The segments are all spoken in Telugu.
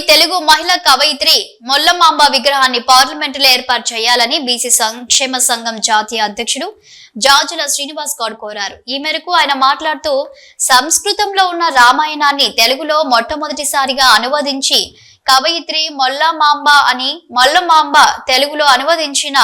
తెలుగు మహిళా కవయిత్రి మొల్లమాంబ విగ్రహాన్ని పార్లమెంటులో ఏర్పాటు చేయాలని బీసీ సంక్షేమ సంఘం జాతీయ అధ్యక్షుడు జాజుల శ్రీనివాస్ గౌడ్ కోరారు. ఈ మేరకు ఆయన మాట్లాడుతూ సంస్కృతంలో ఉన్న రామాయణాన్ని తెలుగులో మొట్టమొదటిసారిగా అనువదించి కవయిత్రి మొల్లమాంబ అని మొల్లమాంబ తెలుగులో అనువదించిన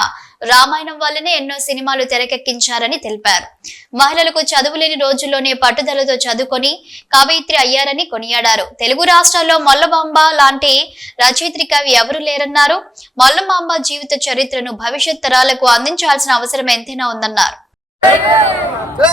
రామాయణం వల్లనే ఎన్నో సినిమాలు తెరకెక్కించారని తెలిపారు. మహిళలకు చదువులేని రోజుల్లోనే పట్టుదలతో చదువుకొని కవయిత్రి అయ్యారని కొనియాడారు. తెలుగు రాష్ట్రాల్లో మొల్లమాంబ లాంటి రచయిత్రి కవి ఎవరు లేరన్నారు? మొల్లమాంబ జీవిత చరిత్రను భవిష్యత్ తరాలకు అందించాల్సిన అవసరం ఎంతైనా ఉందన్నారు. జై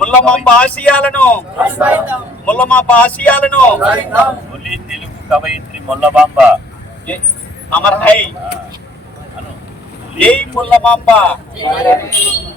ముల్లమాంబ ఆశయాలను ముల్లమాంబ ఆశయాలను. తొలి తెలుగు కవయిత్రి ముల్లమాంబ అమర్ హై. జై ముల్లమాంబ?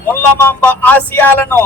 ముల్లమాంబ ఆశయాలను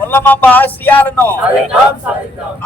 ముల్లమాంబ ఆశయాలను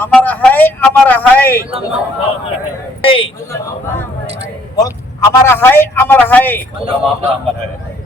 అమర హై అమర హై. అమర హై అమర హై.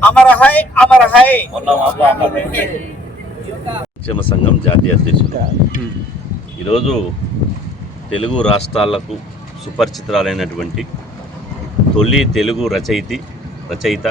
అమర హై అమర హై. సంక్షేమ సంఘం జాతీయ అధ్యక్షుడు ఈరోజు తెలుగు రాష్ట్రాలకు సుపరిచితురాలైనటువంటి తొలి తెలుగు రచయితి రచయిత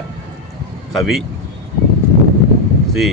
కవి శ్రీ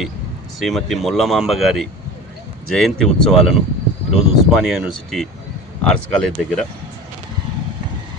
శ్రీమతి మొల్లమాంబ గారి జయంతి ఉత్సవాలను ఈరోజు ఉస్మానియా యూనివర్సిటీ ఆర్ట్స్ కాలేజ్ దగ్గర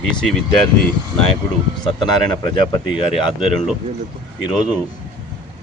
బీసీ విద్యార్థి నాయకుడు సత్యనారాయణ ప్రజాపతి గారి ఆధ్వర్యంలో ఈరోజు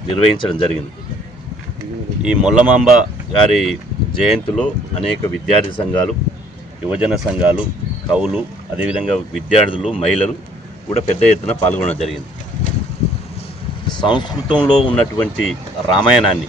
నిర్వహించడం జరిగింది. ఈ మొల్లమాంబ గారి జయంతిలో అనేక విద్యార్థి సంఘాలు యువజన సంఘాలు కవులు అదేవిధంగా విద్యార్థులు మహిళలు కూడా పెద్ద ఎత్తున పాల్గొనడం జరిగింది. సంస్కృతంలో ఉన్నటువంటి రామాయణాన్ని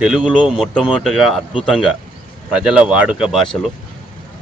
తెలుగులో మొట్టమొదటగా అద్భుతంగా ప్రజల వాడుక భాషలో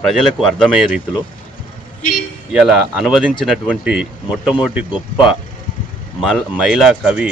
ప్రజలకు అర్థమయ్యే రీతిలో ఇలా అనువదించినటువంటి మొట్టమొదటి గొప్ప మల్ మహిళా కవి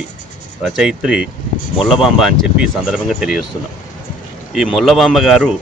రచయిత్రి ముల్లబాంబ అని చెప్పి ఈ సందర్భంగా తెలియజేస్తున్నాం. ఈ మొల్లబాంబ గారు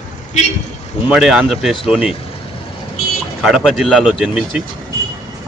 ఉమ్మడి ఆంధ్రప్రదేశ్లోని కడప జిల్లాలో జన్మించి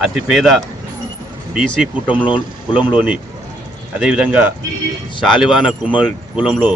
అతి పేద బీసీ కుటుంబంలో కులంలోని అదేవిధంగా శాలివాన కుమ కులంలో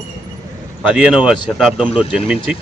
పదిహేనవ శతాబ్దంలో జన్మించి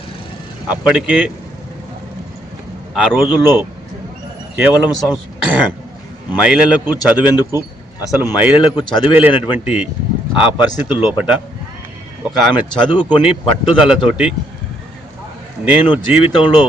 అప్పటికే ఆ రోజుల్లో కేవలం సంస్ మహిళలకు చదివేందుకు అసలు మహిళలకు చదివే లేనటువంటి ఆ పరిస్థితుల లోపట ఒక ఆమె చదువుకొని పట్టుదలతోటి నేను జీవితంలో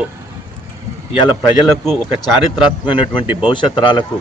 ఇవాళ ప్రజలకు ఒక చారిత్రాత్మకమైనటువంటి భవిష్యత్ తరాలకు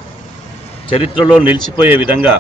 చరిత్రలో నిలిచిపోయే విధంగా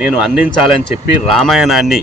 నేను అందించాలని చెప్పి రామాయణాన్ని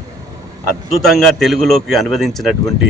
అద్భుతంగా తెలుగులోకి అనువదించినటువంటి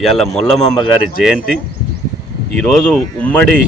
ఇవాళ మొల్లమాంబ గారి జయంతి. ఈరోజు ఉమ్మడి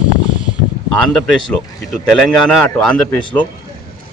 ఆంధ్రప్రదేశ్లో ఇటు తెలంగాణ అటు ఆంధ్రప్రదేశ్లో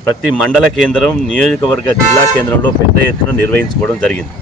ప్రతి మండల కేంద్రం నియోజకవర్గ జిల్లా కేంద్రంలో పెద్ద ఎత్తున నిర్వహించుకోవడం జరిగింది.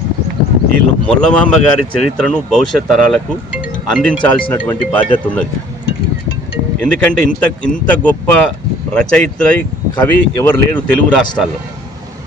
ఈ మొల్లమాంబ గారి చరిత్రను భవిష్యత్ తరాలకు అందించాల్సినటువంటి బాధ్యత ఉన్నది. ఎందుకంటే ఇంత ఇంత గొప్ప రచయిత కవి ఎవరు లేరు తెలుగు రాష్ట్రాల్లో.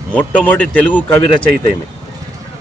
మొట్టమొదటి తెలుగు కవి రచయిత ఈమె.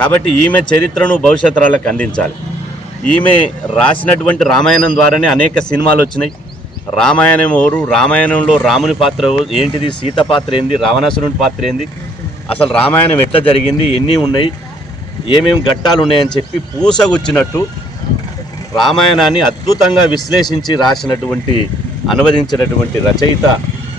కాబట్టి ఈమె చరిత్రను భవిష్యత్తరాలకు అందించాలి. ఈమె రాసినటువంటి రామాయణం ద్వారానే అనేక సినిమాలు వచ్చినాయి. రామాయణం ఎవరు? రామాయణంలో రాముని పాత్ర ఏంటిది? సీత పాత్ర ఏంది? రావణాసురుని పాత్ర ఏంది? అసలు రామాయణం ఎట్లా జరిగింది? ఎన్ని ఉన్నాయి? ఏమేమి ఘట్టాలు ఉన్నాయని చెప్పి పూసగుచ్చినట్టు రామాయణాన్ని అద్భుతంగా విశ్లేషించి రాసినటువంటి అనువదించినటువంటి రచయిత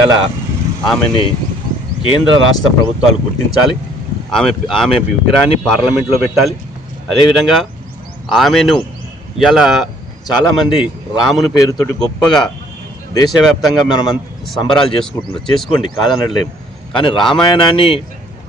ఇలా ఆమెని కేంద్ర రాష్ట్ర ప్రభుత్వాలు గుర్తించాలి. ఆమె ఆమె విగ్రహాన్ని పార్లమెంట్లో పెట్టాలి. అదేవిధంగా ఆమెను ఇలా చాలామంది రాముని పేరుతోటి గొప్పగా దేశవ్యాప్తంగా మనం సంబరాలు చేసుకుంటున్నాం. చేసుకోండి కాదనట్లేము కానీ రామాయణాన్ని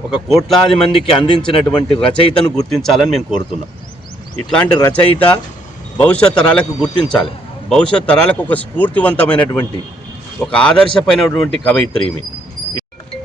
ఒక కోట్లాది మందికి అందించినటువంటి రచయితను గుర్తించాలని మేము కోరుతున్నాం. ఇట్లాంటి రచయిత భవిష్యత్ తరాలకు గుర్తించాలి. భవిష్యత్ తరాలకు ఒక స్ఫూర్తివంతమైనటువంటి ఒక ఆదర్శమైనటువంటి కవయిత్రి ఈమె.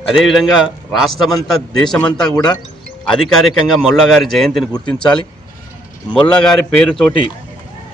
అదేవిధంగా రాష్ట్రమంతా దేశమంతా కూడా అధికారికంగా మొల్లగారి జయంతిని గుర్తించాలి. మొల్లగారి పేరుతోటి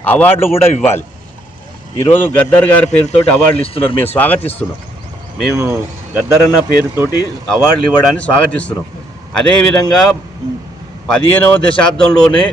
అవార్డులు కూడా ఇవ్వాలి. ఈరోజు గద్దర్ గారి పేరుతోటి అవార్డులు ఇస్తున్నారు. మేము స్వాగతిస్తున్నాం. మేము గద్దర్ అన్న పేరుతోటి అవార్డులు ఇవ్వడాన్ని స్వాగతిస్తున్నాం. అదేవిధంగా పదిహేనవ దశాబ్దంలోనే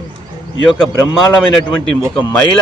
ఈ యొక్క బ్రహ్మాండమైనటువంటి ఒక మహిళ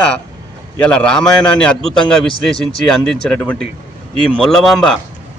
ఇలా రామాయణాన్ని అద్భుతంగా విశ్లేషించి అందించినటువంటి ఈ మొల్లవాంబ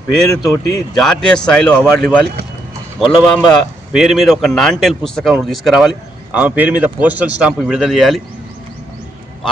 పేరుతోటి జాతీయ స్థాయిలో అవార్డులు ఇవ్వాలి. మొల్లవాంబ పేరు మీద ఒక నాంటెల్ పుస్తకం తీసుకురావాలి. ఆమె పేరు మీద పోస్టల్ స్టాంపు విడుదల చేయాలి.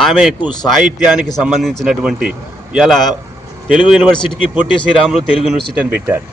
ఆమెకు సాహిత్యానికి సంబంధించినటువంటి ఇలా తెలుగు యూనివర్సిటీకి పొట్టి శ్రీరాములు తెలుగు యూనివర్సిటీ అని పెట్టారు.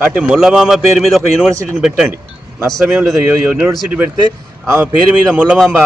కాబట్టి ముల్లమామ పేరు మీద ఒక యూనివర్సిటీని పెట్టండి. నష్టమేం లేదు. యూనివర్సిటీ పెడితే ఆమె పేరు మీద ముల్లమాంబ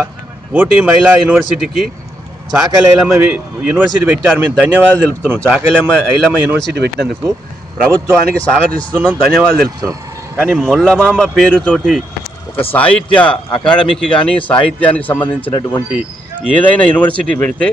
ఊటీ మహిళా యూనివర్సిటీకి చాకలి ఐలమ్మ యూనివర్సిటీ పెట్టారు. మేము ధన్యవాదాలు తెలుపుతున్నాం. చాకలమ్మ ఐలమ్మ యూనివర్సిటీ పెట్టినందుకు ప్రభుత్వానికి స్వాగతిస్తున్నాం. ధన్యవాదాలు తెలుపుతున్నాం. కానీ మొల్లమాంబ పేరుతోటి ఒక సాహిత్య అకాడమీకి కానీ సాహిత్యానికి సంబంధించినటువంటి ఏదైనా యూనివర్సిటీ పెడితే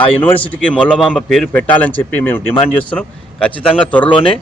ఆ యూనివర్సిటీకి మొల్లమాంబ పేరు పెట్టాలని చెప్పి మేము డిమాండ్ చేస్తున్నాం. ఖచ్చితంగా త్వరలోనే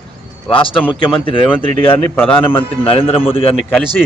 రాష్ట్ర ముఖ్యమంత్రి రేవంత్ రెడ్డి గారిని ప్రధానమంత్రి నరేంద్ర మోదీ గారిని కలిసి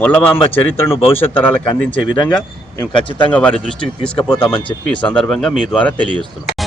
ముల్లమాంబ చరిత్రను భవిష్యత్ తరాలకు అందించే విధంగా మేము ఖచ్చితంగా వారి దృష్టికి తీసుకుపోతామని చెప్పి ఈ సందర్భంగా మీ ద్వారా తెలియజేస్తున్నాం.